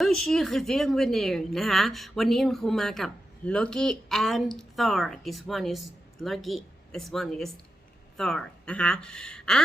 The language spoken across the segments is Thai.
Oh she revenue นะคะวันนี้คุณครูมากับ Loki and Thor this one is Loki this one is Thor นะคะอ่า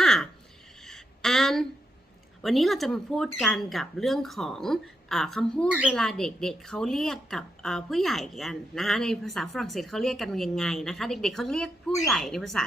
and วันนี้เราจะมาพูดกันกับเรื่องของอคำพูดเวลาเด็กๆเเขาเรียกกับผู้ใหญ่กันนะคะในภาษาฝรั่งเศสเขาเรียกกันยังไงนะคะ เด็กๆเขาเรียกผู้ใหญ่ในภาษา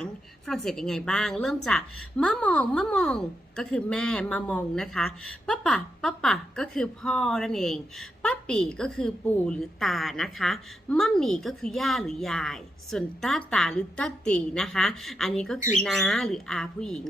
ฝรั่งเศสยังไงบ้าง เริ่มจากมะมองมะมองก็คือแม่มามองนะคะป้าปะป้าปะก็ คือพ่อนั่นเองป้าปีก็คือปู่หรือตานะคะมัมมี่ก็คือย่าหรือยาย ส่วนตาตาหรือตาตีนะคะ อันนี้ก็คือน้าหรืออาผู้หญิง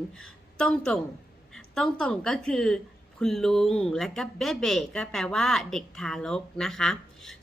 ต้งตรงต้องตรงก็คือคุณลุงและก็เบเบก็แปลว่าเด็กทารกนะคะ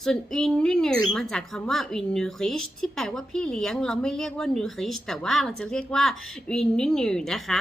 ส่วนอินนูนูมาจากคำว่าอินนูริชที่แปลว่าพี่เลี้ยง เราไม่เรียกว่านูริชแต่ว่าเราจะเรียกว่าอินนูนูนะคะ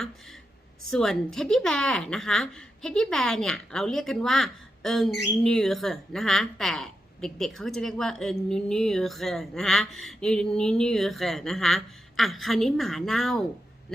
ส่วนเท็ดดี้แบร์นะคะเท็ดดี้แบร์เนี่ยเราเรียกกันว่าเอิงนูเนะคะแต่เด็กๆเขาก็จะเรียกว่าเอิงนูนูเรนะคะนูนูนูเรนะคะอะคราวนี้หมาเน่า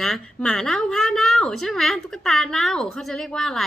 นะหมาเน่าผ้าเน่าใช่ไหมตุ๊กตาเน่าเขาจะเรียกว่าอะไร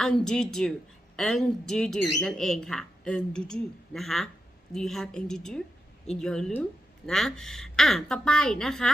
อังดูดูอังดูดูนั่นเองค่ะอังดูดูนะคะ do you have อังดูดู in your room นะอะต่อไปนะคะ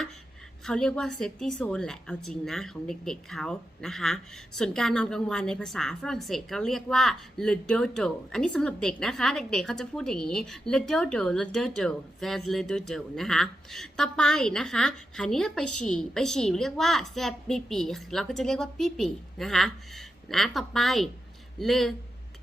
เขาเรียกว่า safety zone แหละ เอาจริงนะ ของเด็กๆเขานะคะ ส่วนการนอนกลางวันในภาษาฝรั่งเศสก็เรียกว่า le dodo อันนี้สำหรับเด็กนะคะ เด็กๆเขาจะพูดอย่างนี้ le dodo le dodo that's le dodo นะคะ ต่อไปนะคะคราวนี้ไปฉี่ ไปฉี่เรียกว่าแฟปีปีเราก็จะเรียกว่าปีปีนะคะนะต่อไปเล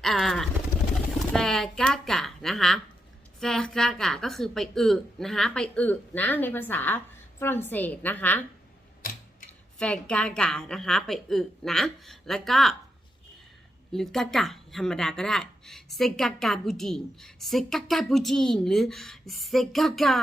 อ่าแฟกากานะคะแฟกากาก็คือไปอึนะคะ ไปอึนะในภาษา ฝรั่งเศสนะคะแฟกากานะคะ ไปอึนะ แล้วก็หรือกากาธรรมดาก็ได้เซกากาบูดิงเซกากาบูดิงหรือเซกากา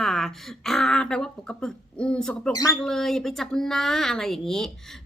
อ่าแปลว่าปกปรกอืมสกปรกมากเลยอย่าไปจับมันนะอะไรอย่างนี้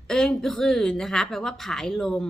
เอิงบรืนนะคะ แปลว่าผายลม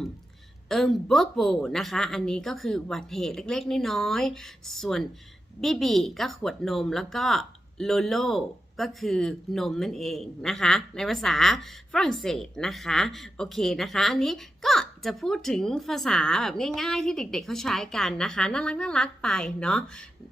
เอิงโบโบนะคะ อันนี้ก็คืออุบัติเหตุเล็กๆน้อยๆส่วนบีบีก็ขวดนมแล้วก็โลโล ก็คือนมนั่นเองนะคะ ในภาษาฝรั่งเศสนะคะโอเคนะคะ อันนี้ก็จะพูดถึงภาษาแบบง่ายๆที่เด็กๆเขาใช้กันนะคะน่ารักน่ารักไปเนาะ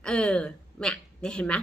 เออเนี่ยเห็นไหม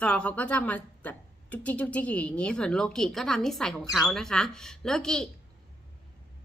ซอเขาก็จะมาแบบจุกจิกจุกจิกอยู่อย่างนี้ ส่วนโลกิก็ตามนิสัยของเขานะคะ โลกิ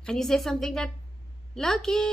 can you say something that Loki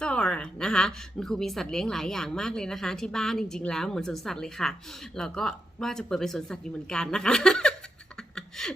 Thor นะคะคุณครูมีสัตว์เลี้ยงหลายอย่างมากเลยนะคะ ที่บ้านจริง ๆ แล้วเหมือนสวนสัตว์เลยค่ะ เราก็ว่าจะเปิดเป็นสวนสัตว์อยู่เหมือนกันนะคะ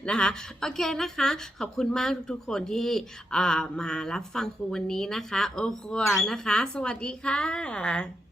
นะคะโอเคนะคะ ขอบคุณมากทุกๆคนที่มารับฟังครูวันนี้นะคะ โอ้ครัวนะคะ สวัสดีค่ะ